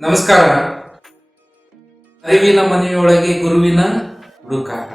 ನಮಸ್ಕಾರ. ಅರಿವಿನ ಮನೆಯೊಳಗೆ ಗುರುವಿನ ಹುಡುಕಾಟ.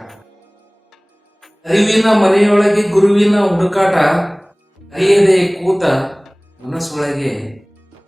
ಅರಿವಿನ ಮನೆಯೊಳಗೆ ಗುರುವಿನ ಹುಡುಕಾಟ ಅರಿಯದೆ ಕೂತ ಮನಸ್ಸೊಳಗೆ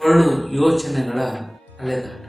ಒಳ್ಳು ಯೋಚನೆಗಳ ಅಲೆದಾಟ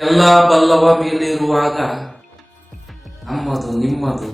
ಎಲ್ಲ ಬಲ್ಲವ ಮೇಲಿರುವಾಗ ನಮ್ಮದು ನಿಮ್ಮದು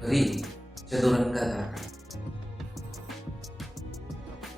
ಬರೀ ಚದುರಂಗದಾಟ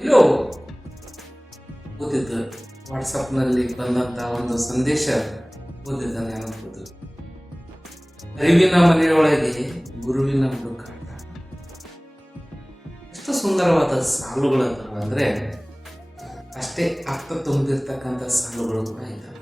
ಇಲ್ಲೋ ಓದಿದ್ದು. ವಾಟ್ಸಪ್ನಲ್ಲಿ ಬಂದಂತ ಒಂದು ಸಂದೇಶ ಓದಿದ್ದಾನೆ ನೆನಪುದು ಅರಿವಿನ ಮನೆಯೊಳಗೆ ಗುರುವಿನ ಹುಡುಕಾಟ ಎಷ್ಟು ಸುಂದರವಾದ ಸಾಲುಗಳದಾವ ಅಂದ್ರೆ ಅಷ್ಟೇ ಅರ್ಥ ತುಂಬಿರ್ತಕ್ಕಂಥ ಸಾಲುಗಳು ಕೂಡ ಇದ್ದಾವೆ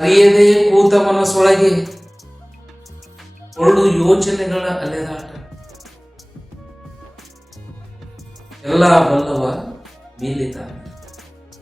ಅರಿಯದೇ ಕೂತ ಮನಸ್ಸೊಳಗೆ ಒಳ್ಳು ಯೋಚನೆಗಳ ಅಲೆದಾಟ. ಎಲ್ಲ ಬಲ್ಲವ ಮೇಲಿದ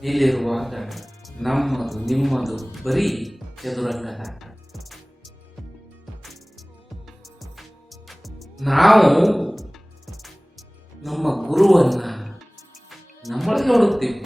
ಮೇಲಿರುವಾಗ ನಮ್ಮದು, ನಿಮ್ಮದು ಬರೀ ಚದುರಂಗ ನಾವು ನಮ್ಮ ಗುರುವನ್ನ ನಮ್ಮಲ್ಲಿ ನೋಡುತ್ತೇವೆ.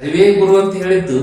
ಅರಿವೇ ಗುರು ಅಂತ ಹೇಳಿದ್ದು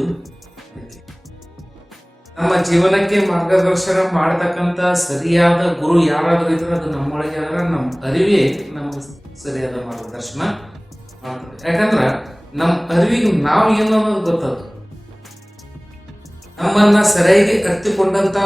ನಮ್ಮ ಜೀವನಕ್ಕೆ ಮಾರ್ಗದರ್ಶನ ಮಾಡತಕ್ಕಂತ ಸರಿಯಾದ ಗುರು ಯಾರಾದರೂ ಇದ್ರೆ ಅದು ನಮ್ಮೊಳಗೆ ಆದ್ರೆ ನಮ್ಮ ಅರಿವೇ ನಮಗೆ ಸರಿಯಾದ ಮಾರ್ಗದರ್ಶನ ಯಾಕಂದ್ರ ನಮ್ಮ ಅರಿವಿಗೆ ನಾವು ಏನು ಅನ್ನೋದು ಗೊತ್ತದು. ನಮ್ಮನ್ನ ಸರಿಯಾಗಿ ಕತ್ತಿಕೊಂಡಂತ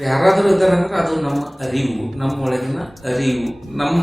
ಯಾರಾದರೂ ಇದ್ದಾರೆ ಅಂದ್ರೆ ಅದು ನಮ್ಮ ಅರಿವು ನಮ್ಮ ಒಳಗಿನ ಅರಿವು ನಮ್ಮ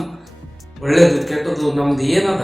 ಒಳ್ಳೇದು ಕೆಟ್ಟದ್ದು ನಮ್ದು ಏನದ?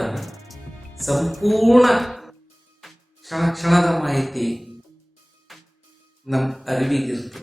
ಸಂಪೂರ್ಣ ಕ್ಷಣ ಕ್ಷಣದ ಮಾಹಿತಿ ನಮ್ಮ ಅರಿವಿಗಿರ್ತದೆ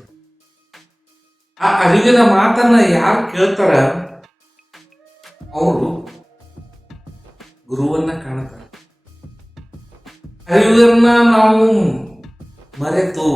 ಆ ಅರಿವಿನ ಮಾತನ್ನ ಯಾರು ಕೇಳ್ತಾರ? ಅವರು ಗುರುವನ್ನ ಕಾಣುತ್ತಾರೆ ಅರಿವನ್ನ ನಾವು ಮರೆತು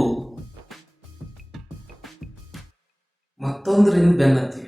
ಮತ್ತೊಂದರಿಂದ ಬೆನ್ನತ್ತೀವಿ.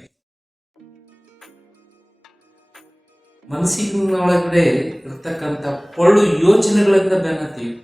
ಮನಸ್ಸಿನ ಒಳಗಡೆ ಇರ್ತಕ್ಕಂಥ ಪೊಳ್ಳು ಯೋಚನೆಗಳಿಂದ ಬೆನ್ನತ್ತೀವಿ.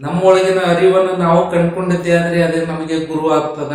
ನಮ್ಮೊಳಗಿನ ಅರಿವನ್ನು ನಾವು ಕಂಡುಕೊಂಡಿದ್ದೆ ಆದ್ರೆ ಅದೇ ನಮಗೆ ಗುರು ಆಗ್ತದ,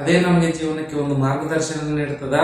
ಅದೇ ನಮಗೆ ಜೀವನಕ್ಕೆ ಒಂದು ಮಾರ್ಗದರ್ಶನ ನೀಡ್ತದ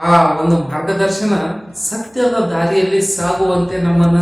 ಆ ಒಂದು ಮಾರ್ಗದರ್ಶನ ಸತ್ಯದ ದಾರಿಯಲ್ಲಿ ಸಾಗುವಂತೆ ನಮ್ಮನ್ನ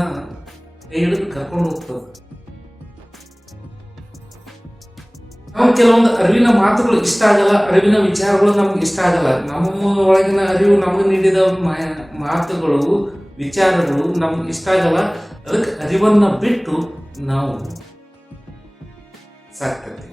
ಕೈ ಹಿಡಿದು ಕರ್ಕೊಂಡು ಹೋಗ್ತದೆ. ನಾವು ಕೆಲವೊಂದು ಅರಿವಿನ ಮಾತುಗಳು ಇಷ್ಟ ಆಗಲ್ಲ, ಅರಿವಿನ ವಿಚಾರಗಳು ನಮ್ಗೆ ಇಷ್ಟ ಆಗಲ್ಲ. ನಮ್ಮ ಒಳಗಿನ ಅರಿವು ನಮಗೆ ನೀಡಿದ ಮಾತುಗಳು, ವಿಚಾರಗಳು ನಮ್ಗೆ ಇಷ್ಟ ಆಗಲ್ಲ. ಅದಕ್ಕೆ ಅರಿವನ್ನ ಬಿಟ್ಟು ನಾವು ಸಾಕ್ತೈತಿ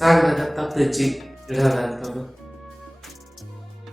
ಸಾಗದಾಗ ಹೆಚ್ಚಿ ಇಡೋದಾಗ್ತದೆ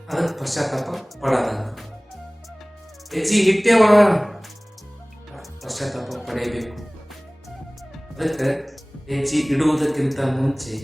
ಅದಕ್ಕೆ ಪಶ್ಚಾತ್ತಾಪ ಪಡೋದಾಗ್ತದೆ ಹೆಜ್ಜಿ ಹಿಟ್ಟೇವ ಪಶ್ಚಾತ್ತಾಪ ಪಡೆಯಬೇಕು ಅದಕ್ಕೆ ಹೆಜ್ಜಿ ಇಡುವುದಕ್ಕಿಂತ ಮುಂಚೆ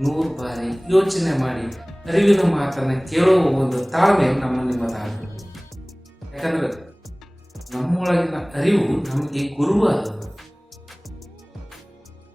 ನೂರು ಬಾರಿ ಯೋಚನೆ ಮಾಡಿ ಅರಿವಿನ ಮಾತನ್ನ ಕೇಳುವ ಒಂದು ತಾಳ್ಮೆ ನಮ್ಮ ನಿಮ್ಮದಾಗಬೇಕು. ಯಾಕಂದ್ರೆ ನಮ್ಮೊಳಗಿನ ಅರಿವು ನಮಗೆ ಗುರುವ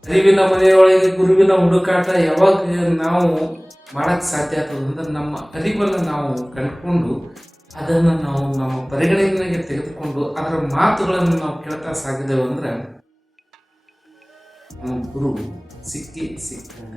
ಅರಿವಿನ ಮನೆಯೊಳಗೆ ಗುರುವಿನ ಹುಡುಕಾಟ ಯಾವಾಗ ನಾವು ಮಾಡಕ್ ಸಾಧ್ಯ ಆಗ್ತದೆ. ನಮ್ಮ ಅರಿವನ್ನು ನಾವು ಕಂಡುಕೊಂಡು ಅದನ್ನು ನಾವು ನಮ್ಮ ಪರಿಗಣನೆಗೆ ತೆಗೆದುಕೊಂಡು ಅದರ ಮಾತುಗಳನ್ನು ನಾವು ಕೇಳ್ತಾ ಸಾಗಿದೆವು ಅಂದ್ರೆ ನಮ್ಮ ಗುರು ಸಿಕ್ಕಿ ಸಿಕ್ಕಂಗ.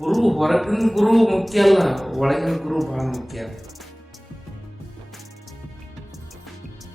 ಗುರು ಹೊರಗಿನ ಗುರು ಮುಖ್ಯ ಅಲ್ಲ, ಒಳಗಿನ ಗುರು ಬಹಳ ಮುಖ್ಯ.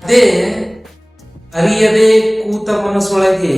ಅದೇ ಅರಿಯದೇ ಕೂತ ಮನಸ್ಸೊಳಗೆ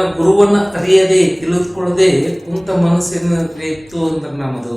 ತನ್ನ ಗುರುವನ್ನ ಅರಿಯದೆ, ತಿಳಿದುಕೊಳ್ಳದೆ ಕುಂತ ಮನಸ್ಸಿನ ಇತ್ತು ಅಂದ್ರೆ ನಮ್ಮದು.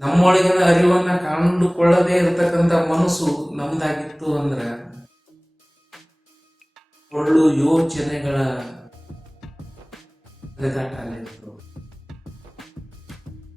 ನಮ್ಮೊಳಗಿನ ಅರಿವನ್ನ ಕಂಡುಕೊಳ್ಳದೆ ಇರತಕ್ಕಂತ ಮನಸ್ಸು ನಮ್ದಾಗಿತ್ತು ಅಂದ್ರ, ಒಳ್ಳು ಯೋಚನೆಗಳ ಅಲ್ಲಿತ್ತು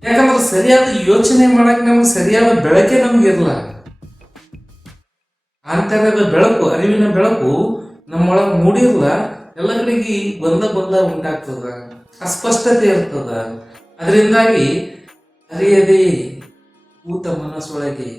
ಯಾಕಂದ್ರೆ ಸರಿಯಾದ ಯೋಚನೆ ಮಾಡಕ್ ನಮ್ಗೆ ಸರಿಯಾದ ಬೆಳಕೆ ನಮ್ಗಿರಲ್ಲ ಅಂತರದ ಬೆಳಕು, ಅರಿವಿನ ಬೆಳಕು ನಮ್ಮೊಳಗೆ ಮೂಡಿರಲ್ಲ. ಎಲ್ಲ ಬಂದ ಬಂದ ಉಂಟಾಗ್ತದ, ಅಸ್ಪಷ್ಟತೆ ಇರ್ತದ. ಅದರಿಂದಾಗಿ ಅರಿಯದೆ ಕೂತ ಮನಸ್ಸೊಳಗೆ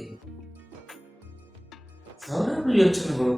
ಸಾವಿರಾರು ಯೋಚನೆಗಳು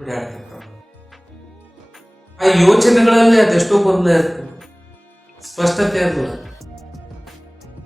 ಓಡಾಡ್ತಿರ್ತಾವ. ಆ ಯೋಚನೆಗಳಲ್ಲಿ ಅದೆಷ್ಟೋ ಗೊಂದಲ ಇರ್ತದೆ, ಸ್ಪಷ್ಟತೆ ಇರಲ್ಲ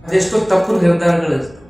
ಅದೆಷ್ಟೋ ತಪ್ಪು ನಿರ್ಧಾರಗಳಿರ್ತವೆ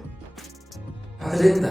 ಅದರಿಂದ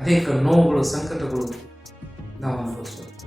ಅನೇಕ ನೋವುಗಳು, ಸಂಕಟಗಳು ನಾವು ಅನುಭವಿಸ್ಬೇಕು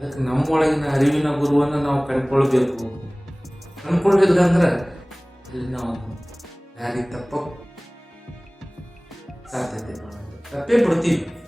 ಅದಕ್ಕೆ ನಮ್ಮೊಳಗಿನ ಅರಿವಿನ ಗುರುವನ್ನು ನಾವು ಕಂಡ್ಕೊಳ್ಬೇಕು. ಕಂಡ್ಕೊಂಡಿಲ್ಲ ಅಂದ್ರೆ ಅಲ್ಲಿ ನಾವು ದಾರಿ ತಪ್ಪ ಸಾಧ್ಯತೆ. ತಪ್ಪೇ ಬಿಡ್ತೀವಿ.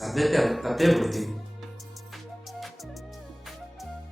ಸಾಧ್ಯತೆ ತಪ್ಪೇ ಬಿಡ್ತೀವಿ.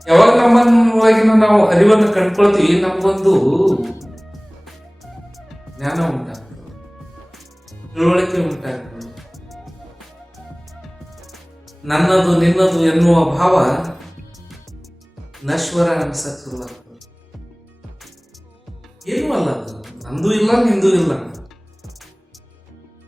ಯಾವಾಗ ನಮ್ಮೊಳಗಿನ ನಾವು ಅರಿವನ್ನು ಕಂಡ್ಕೊಳ್ತೀವಿ, ನಮಗೊಂದು ಜ್ಞಾನ ಉಂಟಾಗ್ತದೆ. ತಿಳುವಳಿಕೆ ಉಂಟಾಗ್ತದೆ. ನನ್ನದು ನಿನ್ನದು ಎನ್ನುವ ಭಾವ ನಶ್ವರ ಅನ್ಸಕ್ ಏನು ಏನೂ ಅಲ್ಲ ಅದು. ನಂದು ಇಲ್ಲ, ನಿಂದು ಇಲ್ಲ.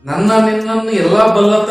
ನನ್ನ ನಿನ್ನನ್ನು ಎಲ್ಲ ಬಲ್ಲತ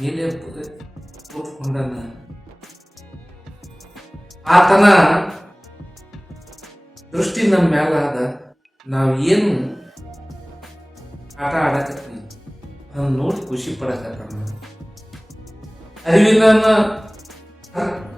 ನೀನೇ ಕೂತ್ಕೊಂಡನ ಆತನ ದೃಷ್ಟಿ ನಮ್ಮ ಮ್ಯಾಲ ಅದ ನಾವು ಏನು ಆಟ ಆಡಕತ್ತೀವಿ ಅದನ್ನು ನೋಡಿ ಖುಷಿ ಪಡಕತ್ತಾನ. ಅರಿವಿನ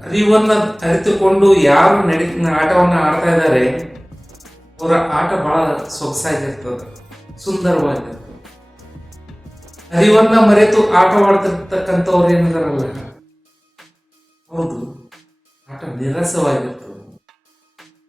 ಅರಿವನ್ನ ಅರಿತುಕೊಂಡು ಯಾರು ನಡಿ ಆಟವನ್ನು ಆಡ್ತಾ ಇದ್ದಾರೆ, ಅವರ ಆಟ ಬಹಳ ಸೊಗಸಾಗಿರ್ತದೆ, ಸುಂದರವಾಗಿರ್ತದೆ. ಅರಿವನ್ನ ಮರೆತು ಆಟವಾಡ್ತಿರ್ತಕ್ಕಂಥವ್ರು ಏನಿದಾರಲ್ಲ, ಹೌದು, ಆಟ ನಿರಸವಾಗಿರ್ತದೆ.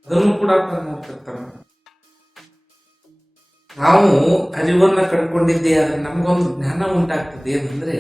ಅದನ್ನು ಕೂಡ ನೋಡ್ತಿರ್ತಾನೆ ನಾವು ಅರಿವನ್ನ ಕಂಡುಕೊಂಡಿದ್ದೆ ಆದ್ರೆ ನಮಗೊಂದು ಜ್ಞಾನ ಉಂಟಾಗ್ತದೆ, ಏನಂದ್ರೆ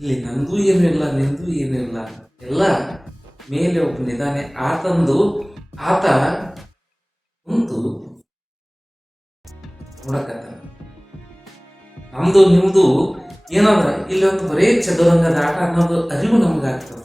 ಇಲ್ಲಿ ನಂದು ಏನಿಲ್ಲ ನಿಂದು ಏನೂ ಇಲ್ಲ. ಎಲ್ಲ ಮೇಲೆ ಒಬ್ಬ ನಿಧಾನೆ ಆತಂದು ಆತ ಕುಂತು ನೋಡಕತ್ತ ನಮ್ದು ನಿಮ್ದು ಏನಂದ್ರೆ ಇಲ್ಲೊಂದು ಬರೇ ಚದುರಂಗದ ಆಟ ಅನ್ನೋದು ಅರಿವು ನಮ್ಗಾಗ್ತದ.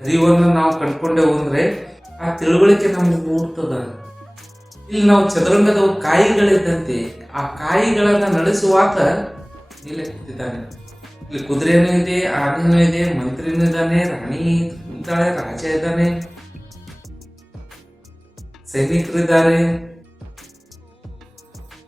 ಅರಿವನ್ನು ನಾವು ಕಂಡ್ಕೊಂಡೆವು ಅಂದ್ರೆ ಆ ತಿಳುವಳಿಕೆ ನಮ್ಗೆ ಮೂಡ್ತದ. ಇಲ್ಲಿ ನಾವು ಚದುರಂಗದ ಕಾಯಿಗಳಿದ್ದಂತೆ ಆ ಕಾಯಿಗಳನ್ನ ನಡೆಸುವಾತ ಮೇಲೆ ಕೂತಿದ್ದಾನೆ. ಕುದುರೆನೂ ಇದೆ ಆನೆನೂ ಇದೆ ಮಂತ್ರಿನೂ ಇದ್ದಾನೆ, ರಾಣಿ ಇದ್ದಾಳೆ, ರಾಜ ಇದ್ದಾನೆ. ಸೈನಿಕರಿದ್ದಾರೆ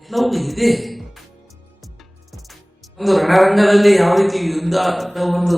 ಎಲ್ಲವೂ ಇದೆ. ಒಂದು ರಣರಂಗದಲ್ಲಿ ಯಾವ ರೀತಿ ಯುದ್ಧ ಅಂತ ಒಂದು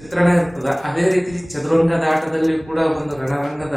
ಚಿತ್ರಣ ಇರ್ತದ, ಅದೇ ರೀತಿ ಚದುರಂಗದ ಆಟದಲ್ಲಿ ಕೂಡ ಒಂದು ರಣರಂಗದ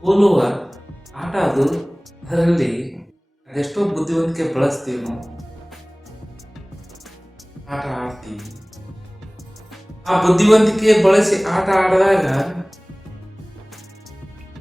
ಹೋಲುವ ಆಟ ಅದು. ಅದರಲ್ಲಿ ಅದೆಷ್ಟೋ ಬುದ್ಧಿವಂತಿಕೆ ಬಳಸ್ತೀವಿ ನಾವು. ಆಟ ಆಡ್ತೀವಿ ಆ ಬುದ್ಧಿವಂತಿಕೆ ಬಳಸಿ ಆಟ ಆಡಿದಾಗ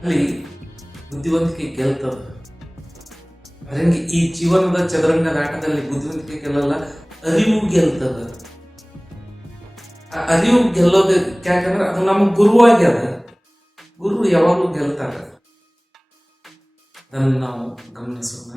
ಅಲ್ಲಿ ಬುದ್ಧಿವಂತಿಕೆ ಗೆಲ್ತದ. ಅದಂಗೆ ಈ ಜೀವನದ ಚದುರಂಗದ ಆಟದಲ್ಲಿ ಬುದ್ಧಿವಂತಿಕೆ ಗೆಲ್ಲಲ್ಲ, ಅರಿವು ಗೆಲ್ತದ. ಆ ಅರಿವು ಗೆಲ್ಲೋದು ಯಾಕಂದ್ರೆ ಅದು ನಮ್ಮ ಗುರುವಾಗ್ಯದ ಗುರು ಯಾವಾಗಲೂ ಗೆಲ್ತಾರೆ. ಅದನ್ನು ನಾವು ಗಮನಿಸೋಣ.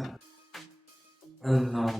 ಅದನ್ನು ನಾವು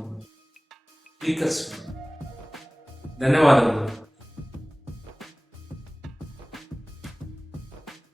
ಸ್ವೀಕರಿಸೋಣ. धन्यवाद।